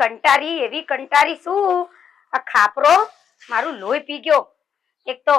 કંટારી એવી કંટારી શું? આ ખાપરો મારું લોહી પી ગયો. એક તો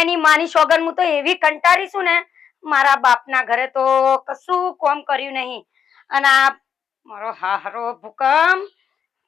એની માની સોગન હું તો એવી કંટારી છું ને મારા બાપના ઘરે તો કશું કોમ કર્યું નહીં. અને આ મારો હારો ભૂકંપ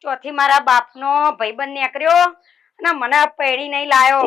ચોથી મારા બાપનો ભાઈબંધ નીકળ્યો અને મને પેડી નહીં લાયો.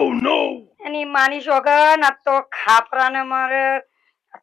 એની માની સોગન આ તો ખાપરાને મારે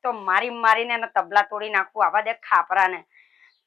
તો મારી મારીને એને તબલા તોડી નાખું. આવા દે ખાપરાને.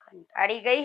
કંટાળી ગઈ.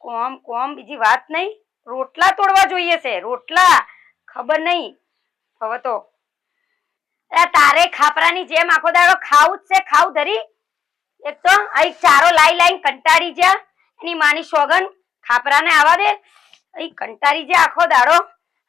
કોમ કોમ, બીજી વાત નહીં. રોટલા તોડવા જોઈએ છે. રોટલા, ખબર નહીં. હવે તો. તારે ખાપરાની જેમ આખો દાડો ખાવું જ છે. ખાવું ધરી. એક તો અહીં ચારો લાઈ લાઈન કંટાળી જા. એની માની સોગન ખાપરાને આવા દે. અહીં કંટાળી જા આખો દાડો.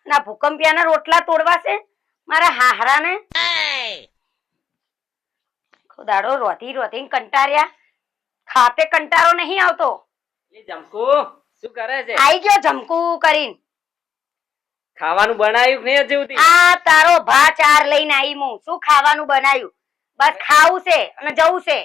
ના ભૂકંપિયાના રોટલા તોડવા છે. મારા હાહરાને. આખો દાડો રોતી રોતી કંટાળ્યા. ખાતે કંટાળો નહીં આવતો. જમકુ શું કરે છે? આઈ ગયો જમકું કરીને. ખાવાનું બનાવ્યું કે નહીં હજી સુધી? આ તારો ભા ચાર લઈને આવી હું શું ખાવાનું બનાવ્યું? બસ ખાવું છે અને જવું છે.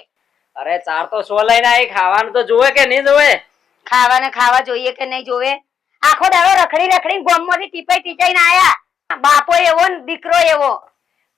અરે ચાર તો સો લઈને આવી ખાવાનું તો જોવે કે નહીં જોવે ખાવાને ખાવા જોઈએ કે નહીં જોવે આખો દાડો રખડી રખડી ગોમમાંથી ટીપાઈ ટીચાઈને આયા. બાપો એવો ને દીકરો એવો.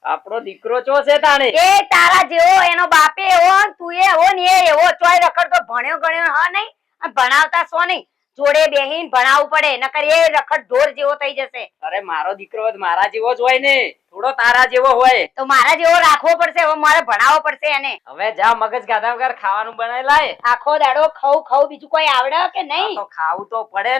આપણો દીકરો ચો છે તાણે? એ તારા જેવો એનો બાપે એવો તું એવો ને એ એવો. ચોય રખડતો ભણ્યો ગણ્યો હા નહીં. ભણાવતા સો નહીં? જોડે બેહીન ભણાવવું પડે નકર એ રખડ ઢોર જેવો થઈ જશે. અરે મારો દીકરો મારા જેવો જ હોય ને થોડો તારા જેવો હોય. તો મારા જેવો રાખવો પડશે હવે મારે ભણાવવો પડશે એને. હવે જા મગજ ગાધા વગર ખાવાનું બનાવી લાય. આખો દાડો ખવ ખવ બીજું કોઈ આવડે કે નહીં? તો ખાવું તો પડે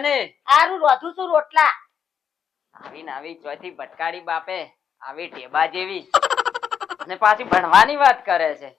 ને. સારું રોધું છું રોટલા. આવી આવી ચોથી ભટકાડી બાપે. આવી ટેબા જેવી. અને પાછી ભણવાની વાત કરે છે.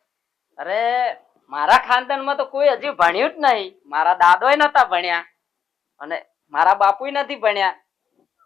અરે મારા ખાનદાનમાં તો કોઈ હજી ભણ્યું જ નહીં. મારા દાદોય નતા ભણ્યા. અને મારા બાપુય નથી ભણ્યા.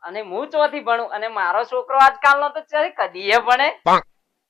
અને હું ચોથી ભણું. અને મારો છોકરો આજકાલનો તો ચાલ કદીએ ભણે.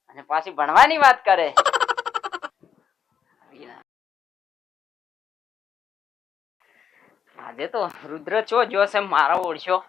અને પાછી ભણવાની વાત કરે. આજે તો રુદ્ર ચો જો છે મારો ઓળશો.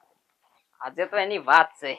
આજે તો એની વાત છે.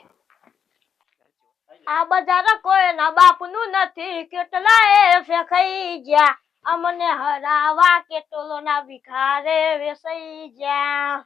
આ બજાર બાપ બાપનું નથી. કેટલા એ ફેંકાઈ ગયા. અમને હરાવા કેટલો ના ભિખારે વેસાઈ ગયા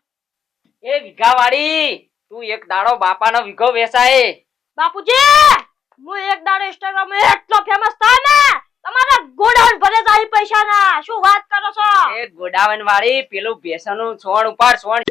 એ વિઘાવાળી તું એક દાડો બાપાનો વિઘો વેસાય. બાપુજી હું એક દાડો ઇન્સ્ટાગ્રામ એટલો ફેમસ થાય ને તમારા ગોડાઉન ભરે જાય પૈસા ના શું વાત કરો છો? એ ગોડાઉન વાળી પેલું ભેસણનું છોણ ઉપાડ છોણ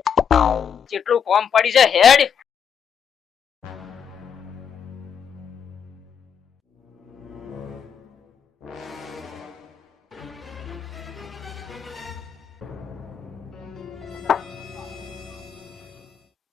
જેટલું કોમ પડી છે હેડ.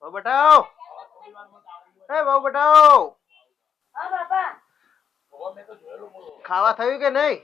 બહુ બટાવ. એ બહુ બટાવ. ખાવા થયું કે નહીં?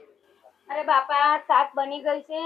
અરે બાપા શાક બની ગયું છે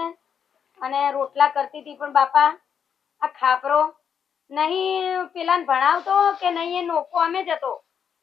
અને રોટલા કરતી હતી પણ બાપા આ ખાપરો નહીં પેલા ભણાવતો કે નહીં એ નોકો અમે જતો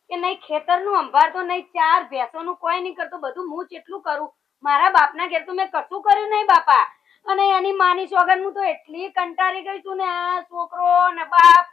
કે નહીં ખેતરનું સંભાળતો નહીં ચાર ભેંસોનું કોઈ નહીં કરતો બધું હું જેટલું કરું. મારા બાપના ઘેર તો મેં કશું કર્યું નહીં બાપા. અને એની માની સોગન હું તો એટલી કંટાળી ગઈ છું ને આ છોકરો ને બાપ.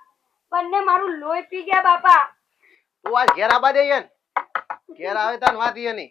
બંને મારું લોહી પી ગયા, બાપા. તું આ ઘેર આબા દે યન. ઘેર આવે તાન વાત યની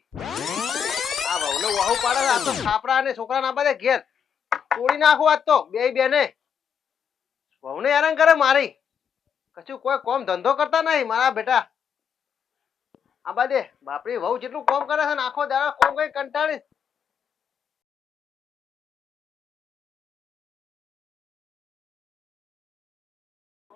આ વહુને વહુ પાડે આ તો છાપરા અને છોકરા ના દે ઘેર. તોડી નાખું આજ તો, બે બેને. વહુને હેરાન કરે મારી. કશું કોઈ કોમ ધંધો કરતા નહીં, મારા બેટા. આબા દે, બાપરી વહુ જેટલું કોમ કરે છે ને, આખો દાડા કોમ કઈ કંટાળી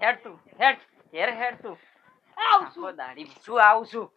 હેડ તું હેડ હેર હેડ તું આખો દાડી શું આવું છું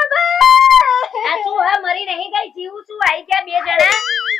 આ શું હવે મરી નહીં ગઈ જીવું છું. આઈ ગયા બે જણા.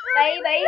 ભાઈ ભાઈ.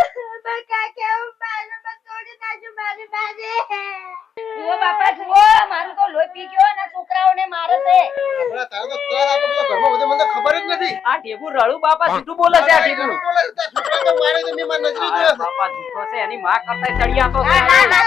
જુઓ બાપા જુઓ મારું તો લોહી પી ગયો અને છોકરાઓને મારે છે. આપણા તારે તો ત્રણ આપો પેલો ઘરમાં બધે મને ખબર જ નથી. આ ઢેબુ રડું બાપા સીધું બોલે છે આ ઢેબુ. બોલે છે, છોકરા તો મારે છે, મેં મારી નજરે જોયો બાપા જૂઠો છે એની માં કરતા ચડિયા તો છે. ના, ના,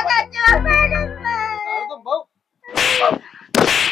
તારું તો બહુ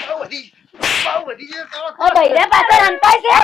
બહુ વધી બહુ વધી ગયું તારો ઓ પાછળ હંતાય છે?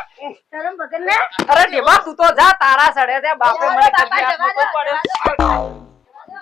શરમ વગરના અરે ઢેબા તું તો જા તારા સડે છે બાપે મને આપવું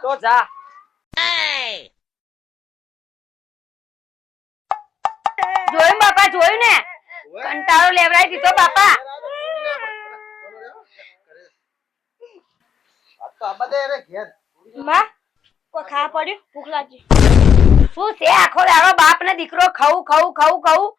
તો જા. જોયું બાપા જોયું ને? કંટાળો લેવડાવી દીધો બાપા. તો આબા દે એને ઘેર. માં કોઈ ખાવા પડ્યું? ભૂખ લાગી. શું છે? આખો દાડો બાપ ને દીકરો ખાવું ખાવું ખાવું ખવું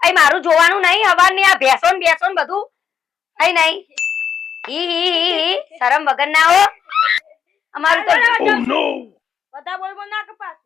અહીં મારું જોવાનું નહીં હવારની આ ભેસો ને ભેસો ને બધું અહીં નહીં હી. શરમ વગર ના હો. અમારું તો બધા બોલ બોલ ના કપાસ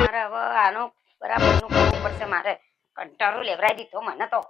મારે હવે આનો બરાબરનું કરવું પડશે. મારે કંટાળો લેવરાઈ દીધો મને તો.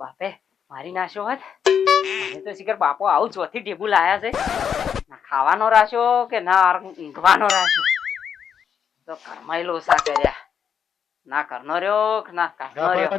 બાપે મારી નાશો હોત મને તો શીખર બાપો આવું ચોથી ટેબુ લાયા છે. ના ખાવાનો રાશો કે ના ઊંઘવાનો રાશો? તો ઘરમાં લોસા કર્યા ના કરનો રહ્યો? ના કાઢનો રહ્યો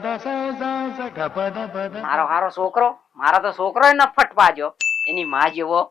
મારો હારો છોકરો મારો તો છોકરો ન ફટપાજો એની માં જેવો.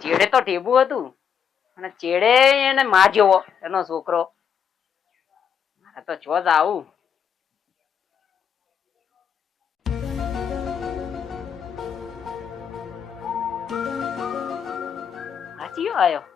ચેડે તો ટેબુ હતું અને ચેડે એને માં જેવો એનો છોકરો. મારા તો છો જ આવું. સાચી આયો?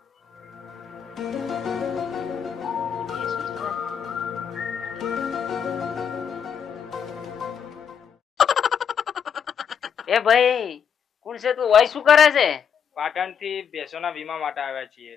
ભાઈ કોણ છે તું? વય શું કરે છે? પાટણથી ભેંસોના વીમા માટે આવ્યા છીએ.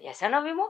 ભેંસોનો વીમો?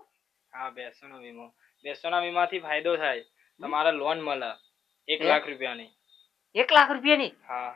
હા ભેંસોનો વીમો. ભેંસોના વીમાથી ફાયદો થાય. તમારે લોન મળે. એક લાખ રૂપિયાની. એક લાખ રૂપિયાની? હા.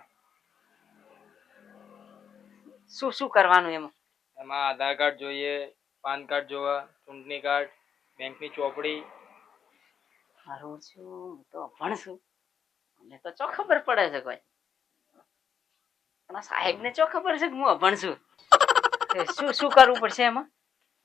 શું શું કરવાનું એમાં? એમાં આધાર કાર્ડ જોઈએ પાન કાર્ડ જોવા ચૂંટણી કાર્ડ બેંકની ચોપડી. મારું છું તો ભણશું મને તો ચો ખબર પડે છે કોઈ. પણ સાહેબ ને ચો ખબર છે કે હું અભણ છું? શું શું કરવું પડશે એમાં?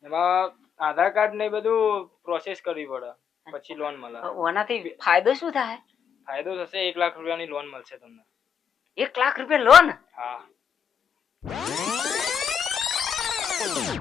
એમાં આધાર કાર્ડ ને બધું પ્રોસેસ કરવી પડે. પછી લોન મળે. ઓનાથી ફાયદો શું થાય? ફાયદો થશે એક લાખ રૂપિયાની લોન મળશે તમને. એક લાખ રૂપિયા લોન હા.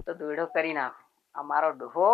તો દોડો કરી નાખો. આ મારો ડોહો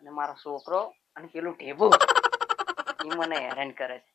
અને મારો છોકરો અને પેલું ઢેબુ. એ મને હેરાન કરે છે.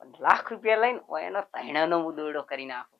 પણ લાખ રૂપિયા લઈને એનો તૈણાનો હું દોડો કરી નાખું.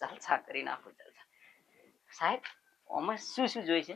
જલસા કરી નાખો જલસા સાહેબ આમાં શું શું જોઈશે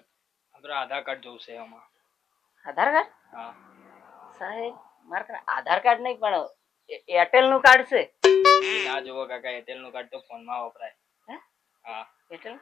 આપણે આધાર કાર્ડ જોશે એમાં આધાર કાર્ડ? હા. સાહેબ મારે કાંઈ આધાર કાર્ડ નહીં પણ એરટેલનું કાર્ડ છે. ના જોવો કાકા એરટેલનું કાર્ડ તો ફોનમાં વપરાય. હા? એરટેલ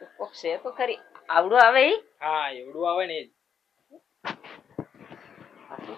તો કોક છે તો ખરી. આવડું આવે ઈ? હા એવડું આવે ને એ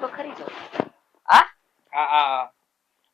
તો ખરી જો હા? હા હા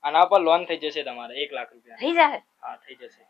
આના પર લોન થઈ જશે તમારે એક લાખ રૂપિયા. થઈ જાય હા થઈ જશે.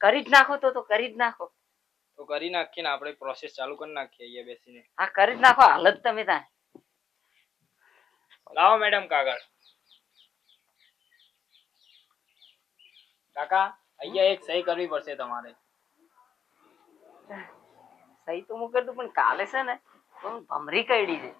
કરી જ નાખો તો તો કરી જ નાખો. તો કરી નાખીએ ને આપણે પ્રોસેસ ચાલુ કરી નાખીએ અહીંયા બેસીને. હા કરી જ નાખો હાલત તમે ત્યાં. લાવો મેડમ કાગળ કાકા અહીંયા એક સહી કરવી પડશે તમારે. સહી તો હું કરી દઉં પણ કાલે છે ને ભમરી કઈડી છે.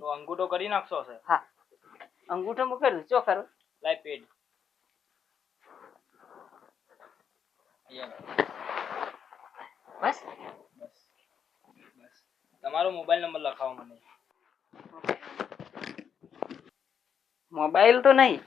તો અંગૂઠો કરી નાખશો સર હા અંગૂઠો મુકર કરી દઉં ચો કરો લાઈ પેડ. બસ. બસ બસ તમારો મોબાઈલ નંબર લખાવો મને. મોબાઈલ તો નહીં.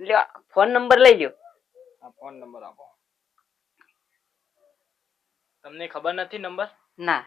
લ્યો ફોન નંબર લઈ લ્યો. આ ફોન નંબર આપો. તમને ખબર નથી નંબર ના.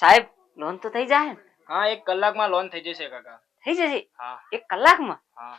સાહેબ લોન તો થઈ જાય ને? હા એક કલાકમાં લોન થઈ જશે કાકા. થઈ જશે? હા. એક કલાકમાં? હા.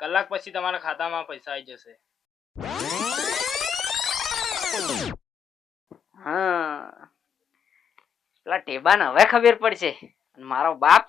કલાક પછી તમારા ખાતામાં પૈસા આવી જશે. હા. પેલા ટેબાને હવે ખબર પડશે. અને મારો બાપ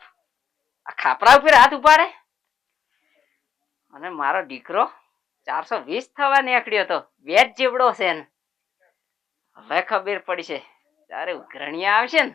આ ખાપરા ઉપર હાથ ઉપાડે? અને મારો દીકરો ચારસો વીસ થવા નીકળ્યો તો વેજ જેવડો છે ને હવે ખબર પડશે. તારે ઉઘરણિયા આવશે ને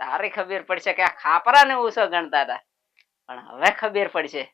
તારે ખબર પડશે કે આ ખાપરાને ઓછો ગણતા હતા. પણ હવે ખબર પડશે.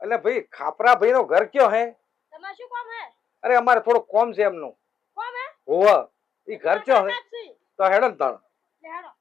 એટલે ભાઈ ખાપરા ભાઈ નો ઘર કયો હે? તમારે શું કામ હે? અરે અમારે થોડો કોમ છે એમનું. કોમ હે? હોવ. ઈ ઘર કયો હે? તો હેડો ને તાણ. હેડો.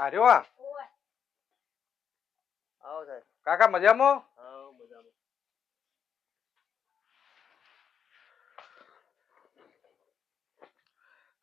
આ રહ્યો આ. આવો સાહેબ. કાકા મજામાં?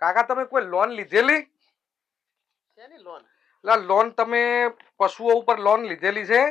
કાકા તમે કોઈ લોન લીધેલી? લોન એટલે લોન તમે પશુઓ ઉપર લોન લીધેલી છે?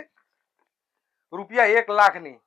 રૂપિયા એક લાખની.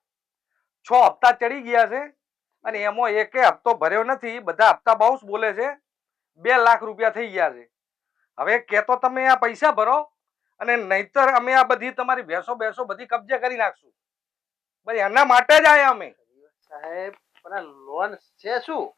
છ હપ્તા ચડી ગયા છે અને એમાં એકે હપ્તો ભર્યો નથી. બધા હપ્તા બાઉસ બોલે છે. બે લાખ રૂપિયા થઈ ગયા છે. હવે કે તો તમે આ પૈસા ભરો અને નહીતર અમે આ બધી તમારી ભેંસો બેસો બધી કબજે કરી નાખશું. બસ એના માટે જ આયા અમે. સાહેબ પણ આ લોન છે શું?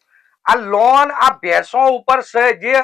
આ લોન આ ભેંસો ઉપર છે જે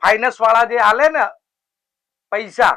ફાઇનાન્સ વાળા જે આલે ને પૈસા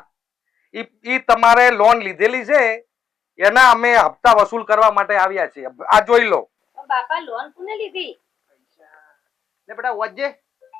ઈ ઈ તમારે લોન લીધેલી છે એના અમે હપ્તા વસૂલ કરવા માટે આવ્યા છીએ. આ જોઈ લો. બાપા લોન કોને લીધી? ને બેટા વજે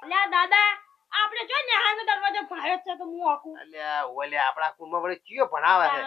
ના દાદા. આપણે જો ને આનો દરવાજો ભાયો છે તો હું આખું. અલ્યા ઓલે આપડા કુંડમાં વડે કયો ભણાવે છે?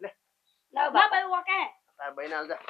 લાવ ના બાપા. ભાઈ ઓકે તાર બહેન આલજા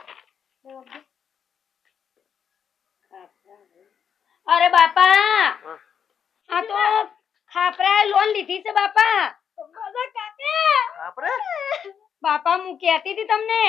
અરે બાપા! આ તો ખાપરા લોન લીધી છે બાપા. આપણે બાપા હું કહેતી હતી તમને.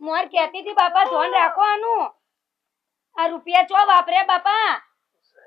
મોર કહેતી હતી બાપા ધ્યાન રાખો આનું. આ રૂપિયા ચો વાપરે બાપા?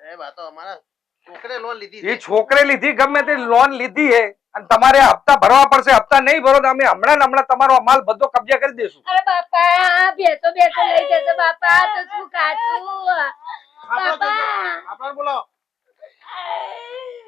એ વાતો અમારા એ છોકરે લીધી ગમે તે લોન લીધી હે. અને તમારે હપ્તા ભરવા પડશે. હપ્તા નહીં ભરો તો અમે હમણાં હમણાં તમારો માલ બધો કબજે કરી દેશું. અરે બાપા બેસો બેસો લઈ જશે બાપા તો શું કાચું બાપા. બોલો.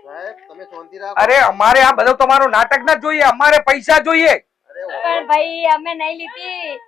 સાહેબ તમે શાંતિ રાખો. અરે અમારે આ બધો તમારો નાટક ના જોઈએ. અમારે પૈસા જોઈએ. પણ ભાઈ અમે નહીં લીધી.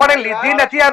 પણ લીધી નથી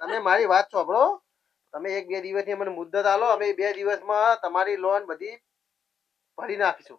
તમે મારી વાત સાંભળો. તમે એક બે દિવસની અમને મુદત આલો અમે બે દિવસમાં તમારી લોન બધી ભરી નાખીશું.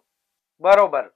બરોબર.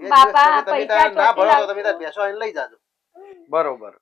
બે દિવસ તમે પૈસા તાર ના ભરો તો તમે તાર લાવશું. લઈ જાજો. બરોબર.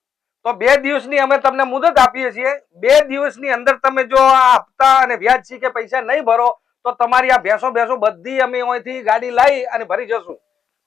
તો બે દિવસની અમે તમને મુદત આપીએ છીએ. બે દિવસની અંદર તમે જો આ હપ્તા અને વ્યાજ સી કે પૈસા નહીં ભરો તો તમારી આ ભેંસો ભેંસો બધી અમે અહીંથી ગાડી લઈ અને ભરી જશું.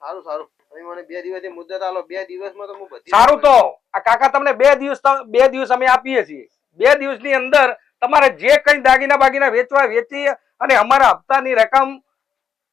સારું સારું. તમે મને બે દિવસની મુદ્દત આલો. બે દિવસમાં તો હું બધી સારું તો. આ કાકા તમને બે દિવસ બે દિવસ અમે આપીએ છીએ. બે દિવસની અંદર તમારે જે કઈ દાગીના બાગીના વેચવા વેચી અને અમારા હપ્તાની રકમ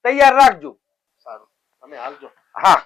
તૈયાર રાખજો. સારું. તમે હાલજો. હા.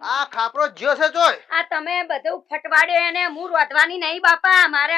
આ ખાપરો જ્યો છે જોય. આ તમે બધું ફટવાડે એને હું રોધવાની નહીં બાપા. મારે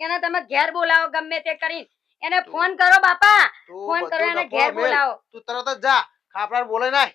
એને તમે ઘેર બોલાવો ગમે તે કરી એને ફોન કરો બાપા. ફોન કરો એને ઘેર બોલાવો. તું તરત જ જા. ખાપરા બોલે નાય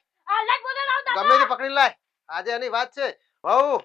ગમે તે પકડી લાય. આજે એની વાત છે. બહુ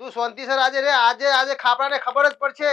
તું શાંતિસર આજે રે આજે આજે ખાપરાને ખબર જ પડશે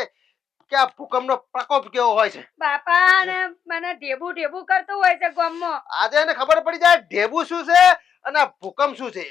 કે આ ભૂકંપનો પ્રકોપ કેવો હોય છે. બાપા ને મને ઢેબુ ઢેબુ કરતું હોય છે ગામમાં. આજે એને ખબર પડી જાય ઢેબુ શું છે અને આ ભૂકંપ શું છે.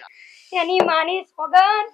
એની માની સોગન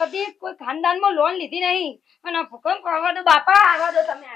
કદી કોઈ ખાનદાનમાં લોન લીધી નહીં. અને ભૂકંપ કરવા દો બાપા આવવા દો તમે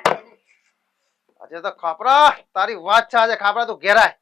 આજે તો ખાપરા તારી વાત છે આજે ખાપરા તું ઘેરાય.